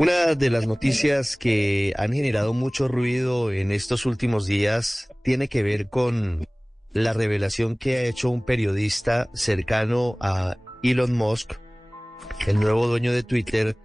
Una de las noticias que han generado mucho ruido en estos últimos días tiene que ver con la revelación que ha hecho un periodista cercano a Elon Musk, el nuevo dueño de Twitter,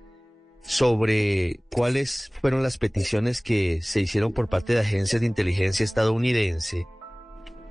sobre cuáles fueron las peticiones que se hicieron por parte de agencias de inteligencia estadounidense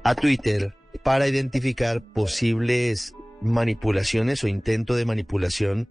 a Twitter para identificar posibles manipulaciones o intento de manipulación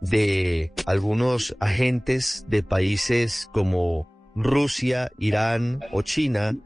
de algunos agentes de países como Rusia, Irán o China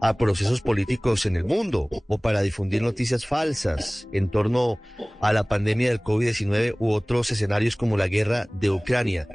a procesos políticos en el mundo o para difundir noticias falsas en torno a la pandemia del COVID-19 u otros escenarios como la guerra de Ucrania.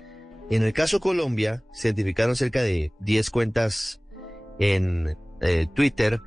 En el caso Colombia, se identificaron cerca de 10 cuentas en eh, Twitter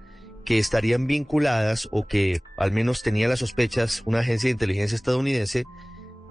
que estarían vinculadas o que al menos tenía las sospechas una agencia de inteligencia estadounidense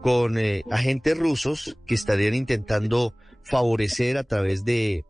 con eh, agentes rusos que estarían intentando favorecer a través de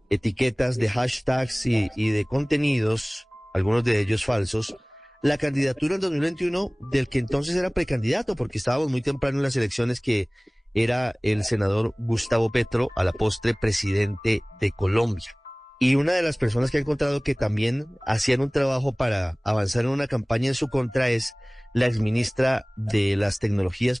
etiquetas, de hashtags y, de contenidos, algunos de ellos falsos, la candidatura en 2021 del que entonces era precandidato, porque estábamos muy temprano en las elecciones que era el senador Gustavo Petro, a la postre presidente de Colombia. Y una de las personas que ha encontrado que también hacían un trabajo para avanzar en una campaña en su contra es la exministra de las Tecnologías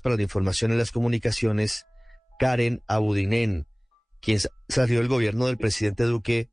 para la Información y las Comunicaciones, Karen Abudinen, quien salió del gobierno del presidente Duque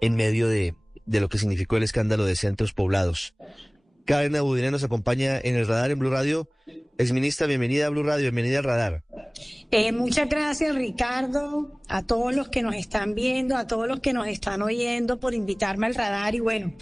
en medio de, lo que significó el escándalo de centros poblados. Karen Abudinen nos acompaña en el radar en Blue Radio. Exministra, bienvenida a Blue Radio, bienvenida al radar. Eh, muchas gracias, Ricardo, a todos los que nos están viendo, a todos los que nos están oyendo por invitarme al radar. Y bueno,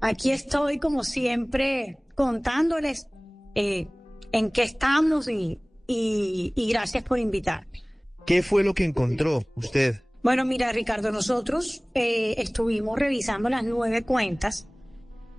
aquí estoy como siempre contándoles eh, en qué estamos y, y, gracias por invitarme. ¿Qué fue lo que encontró usted? Bueno, mira, Ricardo, nosotros eh, estuvimos revisando las nueve cuentas.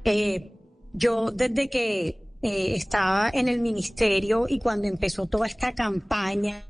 Eh, yo desde que estaba en el ministerio y cuando empezó toda esta campaña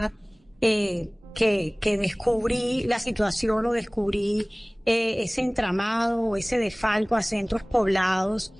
que, que, descubrí la situación o descubrí ese entramado, ese defalco a centros poblados,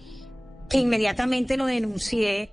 que inmediatamente lo denuncié,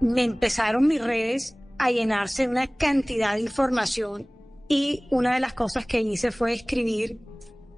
me empezaron mis redes a llenarse de una cantidad de información y una de las cosas que hice fue escribir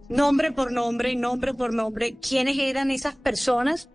nombre por nombre, nombre por nombre, quiénes eran esas personas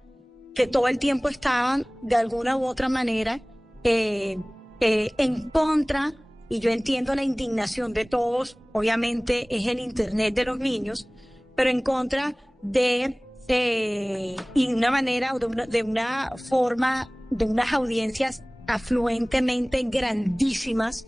que todo el tiempo estaban de alguna u otra manera eh, eh, en contra, y yo entiendo la indignación de todos, obviamente es el Internet de los niños, pero en contra de y de una manera, de una, de una forma, de unas audiencias afluentemente grandísimas.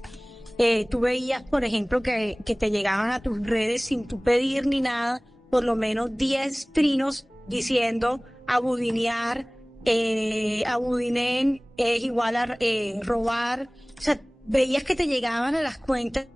Eh, tú veías, por ejemplo, que, que, te llegaban a tus redes sin tu pedir ni nada, por lo menos 10 trinos diciendo abudinear, eh, abudinen es igual a eh, robar. O sea, veías que te llegaban a las cuentas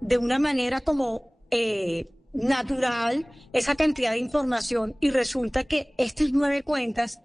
de una manera como eh, natural esa cantidad de información y resulta que estas nueve cuentas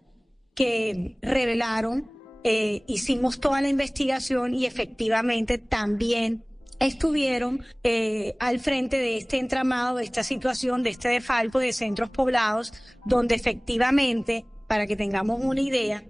que revelaron, eh, hicimos toda la investigación y efectivamente también estuvieron eh, al frente de este entramado, de esta situación, de este defalco de centros poblados, donde efectivamente, para que tengamos una idea,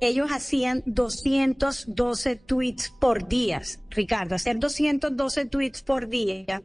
ellos hacían 212 tweets por día, Ricardo, hacer 212 tweets por día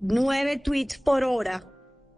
nueve tweets por hora,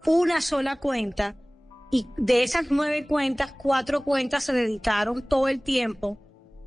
una sola cuenta, y de esas nueve cuentas, cuatro cuentas se dedicaron todo el tiempo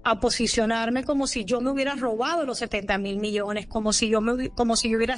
a posicionarme como si yo me hubiera robado los 70 mil millones, como si yo me, como si yo hubiera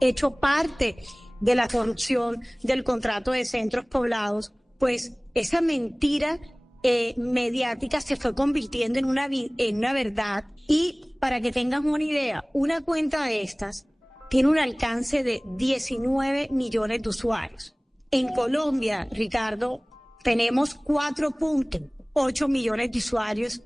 hecho parte de la corrupción del contrato de centros poblados, pues esa mentira eh, mediática se fue convirtiendo en una, en una verdad. Y para que tengas una idea, una cuenta de estas tiene un alcance de 19 millones de usuarios. En Colombia, Ricardo, tenemos 4.8 millones de usuarios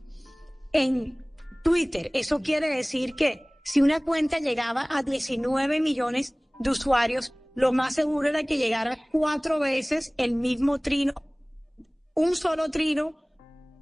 en Twitter. Eso quiere decir que si una cuenta llegaba a 19 millones de usuarios, lo más seguro era que llegara cuatro veces el mismo trino, un solo trino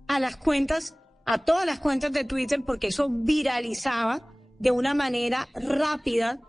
a las cuentas, a todas las cuentas de Twitter, porque eso viralizaba de una manera rápida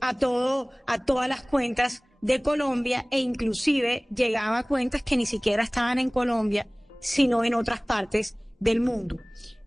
a todo, a todas las cuentas de Colombia e inclusive llegaba a cuentas que ni siquiera estaban en Colombia, sino en otras partes del mundo.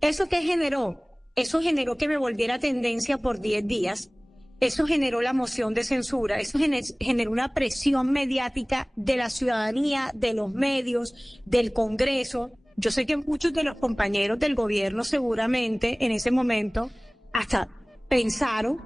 ¿Eso qué generó? eso generó que me volviera tendencia por 10 días. Eso generó la moción de censura, eso generó una presión mediática de la ciudadanía, de los medios, del Congreso. Yo sé que muchos de los compañeros del gobierno seguramente en ese momento hasta pensaron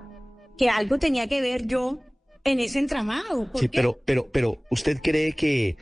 que algo tenía que ver yo en ese entramado. sí, pero, pero, pero, ¿usted cree que,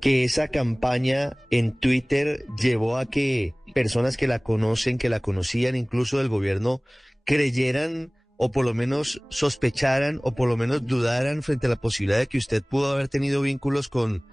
que esa campaña en Twitter llevó a que personas que la conocen, que la conocían incluso del gobierno, creyeran o por lo menos sospecharan o por lo menos dudaran frente a la posibilidad de que usted pudo haber tenido vínculos con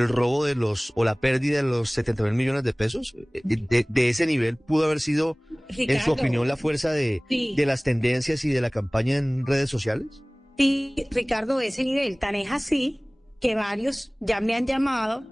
el robo de los o la pérdida de los 70 mil millones de pesos? Eh, de, ese nivel pudo haber sido, en su opinión, la fuerza de, de las tendencias y de la campaña en redes sociales? Sí, Ricardo, ese nivel. Tan es así que varios ya me han llamado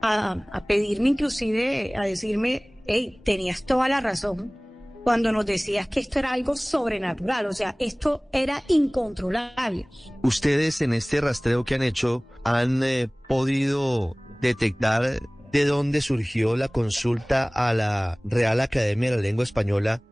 a, a pedirme inclusive, a decirme, hey, tenías toda la razón cuando nos decías que esto era algo sobrenatural, o sea, esto era incontrolable. Ustedes en este rastreo que han hecho han eh, podido detectar de dónde surgió la consulta a la Real Academia de la Lengua Española,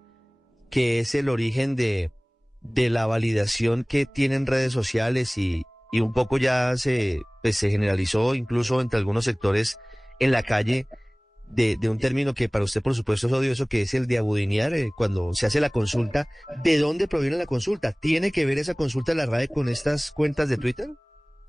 que es el origen de de la validación que tienen redes sociales y, y un poco ya se, pues, se generalizó incluso entre algunos sectores en la calle de, de, un término que para usted por supuesto es odioso, que es el de abudinear eh, cuando se hace la consulta. ¿De dónde proviene la consulta? ¿Tiene que ver esa consulta de la RAE con estas cuentas de Twitter?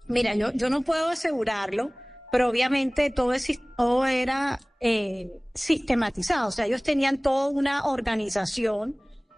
Mira, yo, yo no puedo asegurarlo, pero obviamente todo, todo era eh, sistematizado. O sea, ellos tenían toda una organización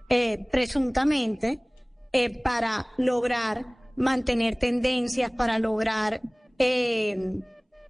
eh, presuntamente eh, para lograr mantener tendencias, para lograr, eh,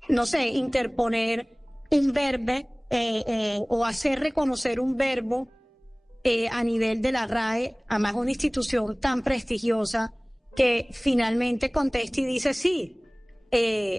no sé, interponer un verbo o hacer reconocer un verbo a nivel de la RAE, además una institución tan prestigiosa que finalmente contesta y dice sí,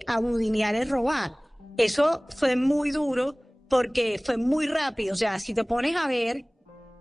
abudinear es robar. Eso fue muy duro porque fue muy rápido. O sea, si te pones a ver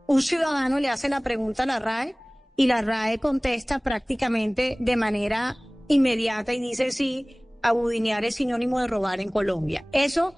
un ciudadano le hace la pregunta a la RAE y la RAE contesta prácticamente de manera inmediata y dice sí, abudinear es sinónimo de robar en Colombia. Eso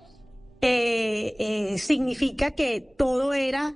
eh, eh, significa que todo era,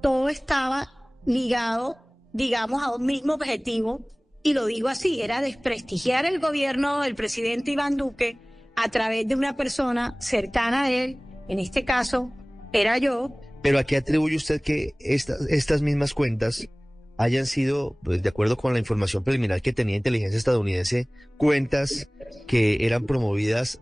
todo estaba ligado, digamos, a un mismo objetivo, y lo digo así, era desprestigiar el gobierno del presidente Iván Duque a través de una persona cercana a él, en este caso era yo, pero ¿a qué atribuye usted que estas mismas cuentas hayan sido, pues, de acuerdo con la información preliminar que tenía inteligencia estadounidense, cuentas que eran promovidas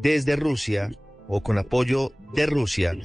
desde Rusia o con apoyo de Rusia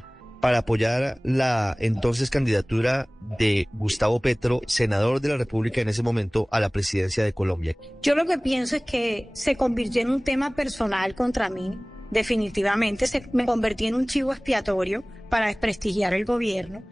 para apoyar la entonces candidatura de Gustavo Petro, senador de la República en ese momento, a la presidencia de Colombia? Yo lo que pienso es que se convirtió en un tema personal contra mí definitivamente se, me convertí en un chivo expiatorio para desprestigiar el gobierno.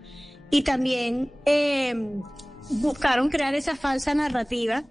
Y también em, buscaron crear esa falsa narrativa,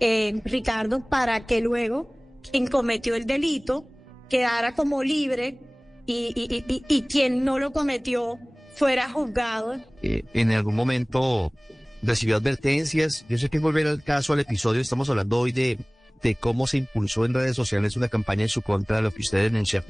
eh, Ricardo, para que luego quien cometió el delito quedara como libre y, y, quien no lo cometió fuera juzgado. Eh, en algún momento recibió advertencias. Yo sé que volver al caso, al episodio, estamos hablando hoy de de cómo se impulsó en redes sociales una campaña en su contra de lo que usted denuncia.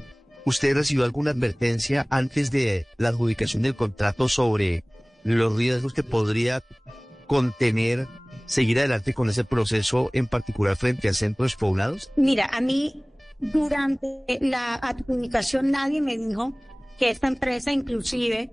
¿Usted recibió alguna advertencia antes de la adjudicación del contrato sobre los riesgos que podría contener seguir adelante con ese proceso, en particular frente a centros poblados? Mira, a mí durante la adjudicación nadie me dijo que esta empresa inclusive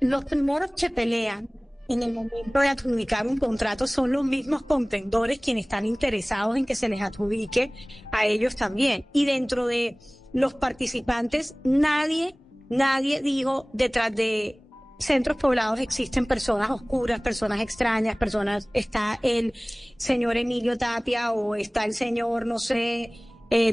los primeros que pelean en el momento de adjudicar un contrato son los mismos contendores quienes están interesados en que se les adjudique a ellos también. Y dentro de los participantes, nadie, nadie dijo detrás de centros poblados existen personas oscuras, personas extrañas, personas, está el señor Emilio Tapia o está el señor, no sé, eh,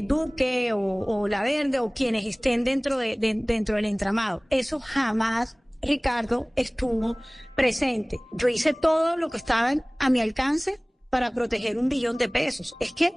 Duque o, La Verde o quienes estén dentro, de, dentro del entramado. Eso jamás Ricardo estuvo presente. Yo hice todo lo que estaba a mi alcance para proteger un billón de pesos. Es que,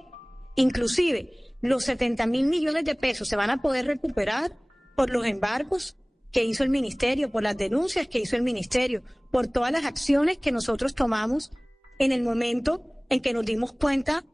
inclusive, los 70 mil millones de pesos se van a poder recuperar por los embargos que hizo el ministerio, por las denuncias que hizo el ministerio, por todas las acciones que nosotros tomamos en el momento en que nos dimos cuenta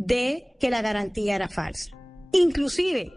de que la garantía era falsa. Inclusive,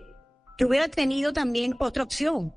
yo hubiera tenido también otra opción,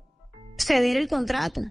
ceder el contrato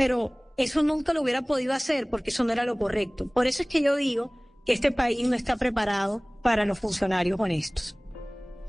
pero eso nunca lo hubiera podido hacer porque eso no era lo correcto. Por eso es que yo digo que este país no está preparado para los funcionarios honestos.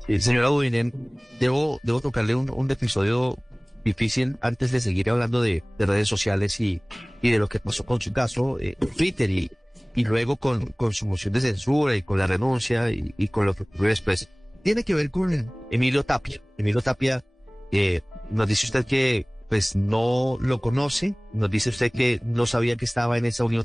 Sí, señora Budinen, debo, debo tocarle un, episodio difícil antes de seguir hablando de, redes sociales y, y, de lo que pasó con su caso eh, Twitter y, y luego con, con su moción de censura y con la renuncia y, y con lo que ocurrió después. Tiene que ver con Emilio Tapia. Emilio Tapia, eh, nos dice usted que pues no lo conoce, nos dice usted que no sabía que estaba en esa unión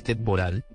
temporal,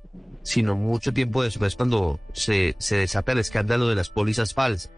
sino mucho tiempo después cuando se, se desata el escándalo de las pólizas falsas.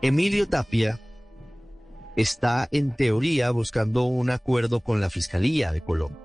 Emilio Tapia está en teoría buscando un acuerdo con la Fiscalía de Colombia,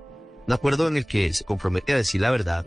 un acuerdo en el que se compromete a decir la verdad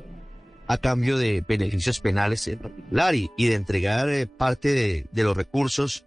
a cambio de beneficios penales en particular y, de entregar eh, parte de, los recursos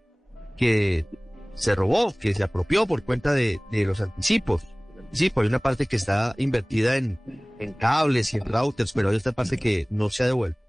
que se robó, que se apropió por cuenta de, los anticipos. Sí, hay una parte que está invertida en, en cables y en routers, pero hay otra parte que no se ha devuelto.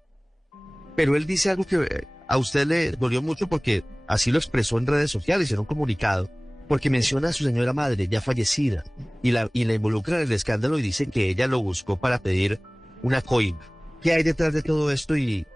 Pero él dice algo que eh, a usted le dolió mucho porque así lo expresó en redes sociales, en un comunicado, porque menciona a su señora madre ya fallecida y la, y la involucra en el escándalo y dice que ella lo buscó para pedir una coima. ¿Qué hay detrás de todo esto? Y...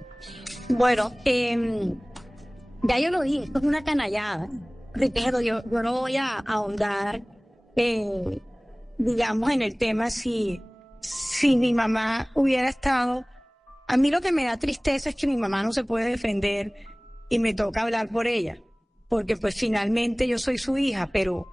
Bueno, em, ya yo lo dije, esto es una canallada. Ricardo, yo, yo no voy a ahondar, eh, digamos, en el tema si, si mi mamá hubiera estado... A mí lo que me da tristeza es que mi mamá no se puede defender y me toca hablar por ella, porque pues finalmente yo soy su hija, pero,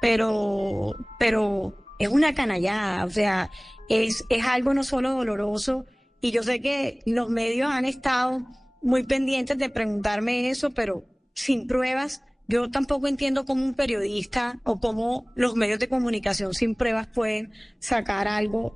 pero, pero es una canallada, o sea, es, es algo no solo doloroso, y yo sé que los medios han estado muy pendientes de preguntarme eso, pero sin pruebas, yo tampoco entiendo cómo un periodista o cómo los medios de comunicación sin pruebas pueden sacar algo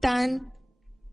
tan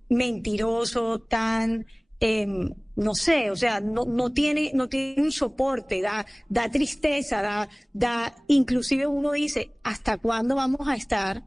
mentiroso, tan, em, no sé, o sea, no, no, tiene, no tiene un soporte, da, da tristeza, da, da, inclusive uno dice, ¿hasta cuándo vamos a estar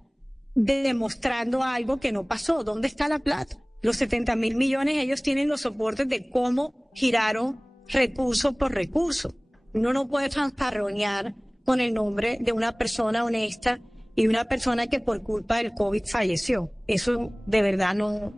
demostrando algo que no pasó? ¿Dónde está la plata? Los 70 mil millones, ellos tienen los soportes de cómo giraron recurso por recurso. Uno no puede fanfarronear con el nombre de una persona honesta y una persona que por culpa del COVID falleció. Eso de verdad no,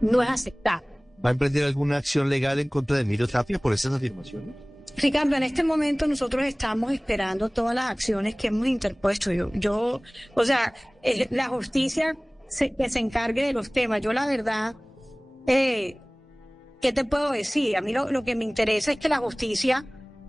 no es aceptable. ¿Va a emprender alguna acción legal en contra de Emilio Tapia por esas afirmaciones? Ricardo, en este momento nosotros estamos esperando todas las acciones que hemos interpuesto. Yo, yo o sea, eh, la justicia que se encargue de los temas. Yo la verdad, eh, ¿qué te puedo decir? A mí lo, lo que me interesa es que la justicia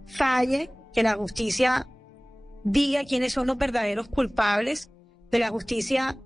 falle, que la justicia diga quiénes son los verdaderos culpables, que la justicia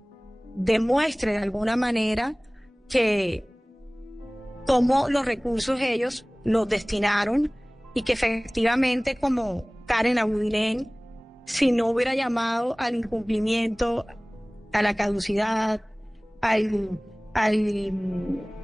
demuestre de alguna manera que cómo los recursos ellos los destinaron y que efectivamente como Karen Abudilén, si no hubiera llamado al incumplimiento a la caducidad, al,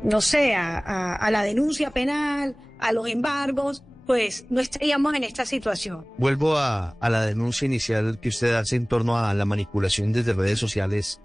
no sé, a, la denuncia penal, a los embargos, pues no estaríamos en esta situación. Vuelvo a, a, la denuncia inicial que usted hace en torno a la manipulación desde redes sociales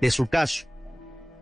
de su caso.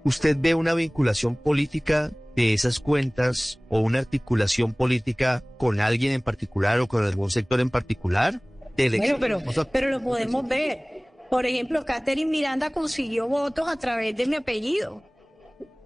¿Usted ve una vinculación política de esas cuentas o una articulación política con alguien en particular o con algún sector en particular? Bueno, pero, pero lo podemos ver. Por ejemplo, Catherine Miranda consiguió votos a través de mi apellido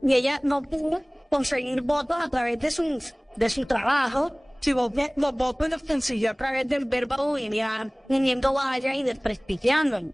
y ella no pudo conseguir votos a través de su, de su trabajo. Si vos los votos los consiguió a través del verbo William, teniendo vaya y desprestigiando.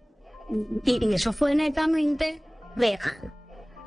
Y, eso fue netamente real.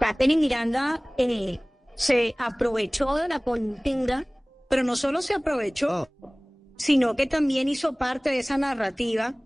Catherine Miranda eh, se aprovechó de la coyuntura, pero no solo se aprovechó, sino que también hizo parte de esa narrativa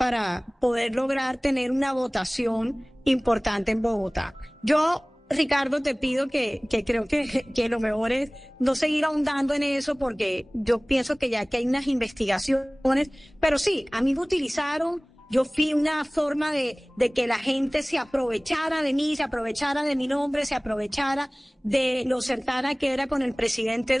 para poder lograr tener una votación importante en Bogotá. Yo, Ricardo, te pido que, que creo que, que lo mejor es no seguir ahondando en eso porque yo pienso que ya que hay unas investigaciones, pero sí, a mí me utilizaron yo fui una forma de, que la gente se aprovechara de mí, se aprovechara de mi nombre, se aprovechara de lo cercana que era con el presidente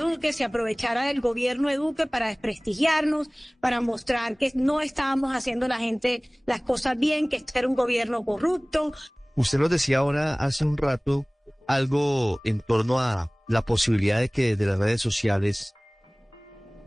Duque, se aprovechara del gobierno de Duque para desprestigiarnos, para mostrar que no estábamos haciendo la gente las cosas bien, que este era un gobierno corrupto. Usted nos decía ahora hace un rato algo en torno a la posibilidad de que desde las redes sociales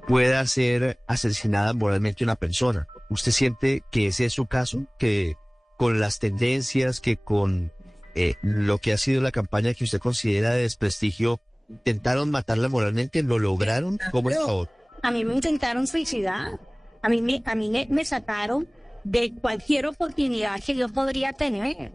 pueda ser asesinada moralmente una persona. ¿Usted siente que ese es su caso? ¿Que con las tendencias, que con eh, lo que ha sido la campaña que usted considera de desprestigio, intentaron matarla moralmente, lo lograron, ¿cómo es favor? A mí me intentaron suicidar, a mí me, a mí me, sacaron de cualquier oportunidad que yo podría tener.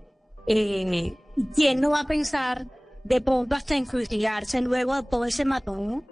Eh, ¿Quién no va a pensar de pronto hasta en luego de todo ese matón?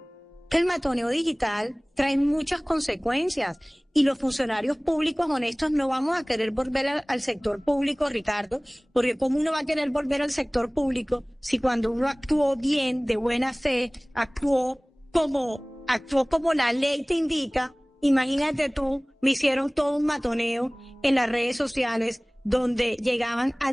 Que el matoneo digital trae muchas consecuencias y los funcionarios públicos honestos no vamos a querer volver al, sector público, Ricardo, porque ¿cómo uno va a querer volver al sector público si cuando uno actuó bien, de buena fe, actuó como, actuó como la ley te indica? Imagínate tú, me hicieron todo un matoneo en las redes sociales donde llegaban a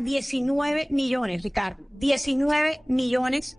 19 millones, Ricardo, 19 millones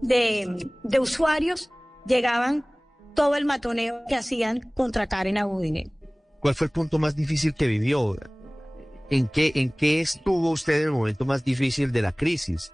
de, de usuarios llegaban todo el matoneo que hacían contra Karen Abudine. ¿Cuál fue el punto más difícil que vivió? ¿En qué, ¿En qué estuvo usted en el momento más difícil de la crisis?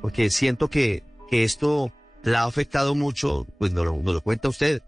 Porque siento que, que esto la ha afectado mucho, pues nos lo, lo cuenta usted,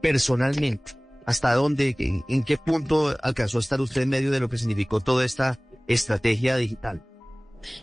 personalmente. ¿Hasta dónde, en, qué punto alcanzó a estar usted en medio de lo que significó toda esta estrategia digital?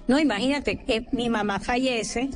No, imagínate que mi mamá fallece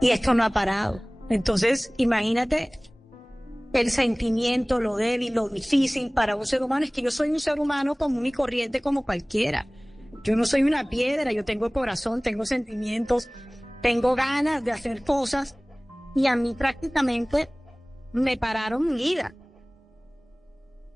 y esto no ha parado. Entonces, imagínate el sentimiento, lo débil, lo difícil para un ser humano. Es que yo soy un ser humano común y corriente como cualquiera. Yo no soy una piedra, yo tengo corazón, tengo sentimientos, tengo ganas de hacer cosas y a mí prácticamente me pararon mi vida.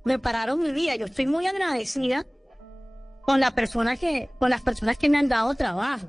Me pararon mi vida. Yo estoy muy agradecida con la persona que, con las personas que me han dado trabajo.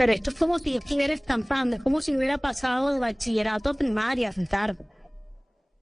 Pero esto es como si estuviera estampando, es como si hubiera pasado de bachillerato a primaria, Ricardo.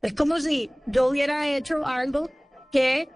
Es como si yo hubiera hecho algo que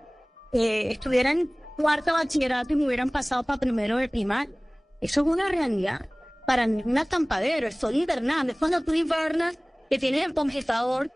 eh, estuviera en cuarto bachillerato y me hubieran pasado para primero de primaria. Eso es una realidad. Para mí es un acampadero, estoy invernando. Es cuando tú invernas que tienes el computador,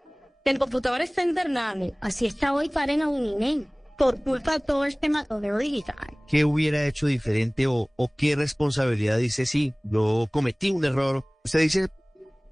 el computador está invernando. Así está hoy Karen Auninen por culpa de todo este matoneo digital. ¿Qué hubiera hecho diferente o, qué responsabilidad dice sí, yo cometí un error? Usted dice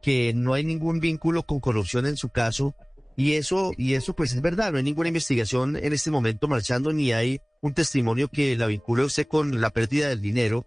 que no hay ningún vínculo con corrupción en su caso y eso y eso pues es verdad, no hay ninguna investigación en este momento marchando ni hay un testimonio que la vincule usted con la pérdida del dinero,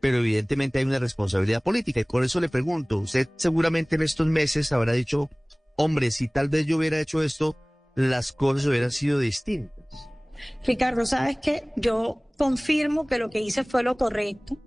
pero evidentemente hay una responsabilidad política y por eso le pregunto, usted seguramente en estos meses habrá dicho, hombre, si tal vez yo hubiera hecho esto, las cosas hubieran sido distintas. Ricardo, sabes que yo confirmo que lo que hice fue lo correcto.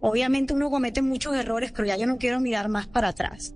Obviamente uno comete muchos errores, pero ya yo no quiero mirar más para atrás.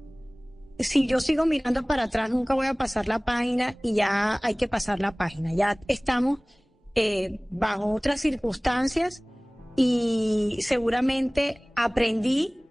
Si yo sigo mirando para atrás, nunca voy a pasar la página y ya hay que pasar la página. Ya estamos eh, bajo otras circunstancias y seguramente aprendí,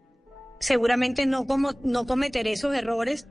seguramente no, como, no cometeré esos errores.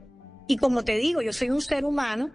Y como te digo, yo soy un ser humano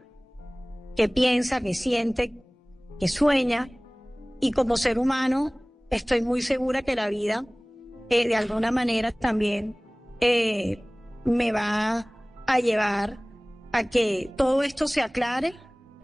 que piensa, que siente, que sueña y como ser humano estoy muy segura que la vida eh, de alguna manera también eh, me va a llevar a que todo esto se aclare.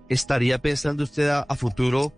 ¿Estaría pensando usted a, futuro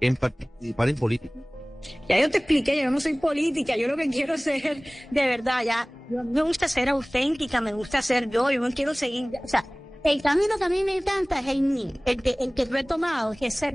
en participar en política? Ya yo te expliqué, yo no soy política, yo lo que quiero ser de verdad, ya, me gusta ser auténtica, me gusta ser yo, yo no quiero seguir, o sea, el camino que a mí me encanta es el, el que, el que he tomado, que es ser,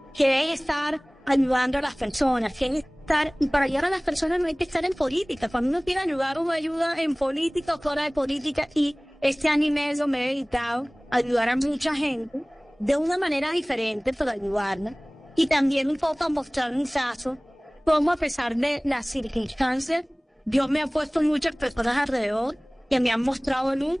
que es estar ayudando a las personas, que es estar, para ayudar a las personas no hay que estar en política. Cuando uno quiere ayudar, uno ayuda en política fuera de política, y este año y medio me he dedicado a ayudar a mucha gente de una manera diferente para ayudarla, y también un poco a mostrar un caso, cómo a pesar de las circunstancias, Dios me ha puesto muchas personas alrededor que me han mostrado luz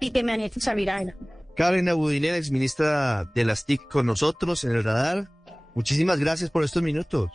y que me han hecho salir Karen Abudiner, ex ministra de las TIC con nosotros en el radar. Muchísimas gracias por estos minutos.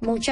Muchas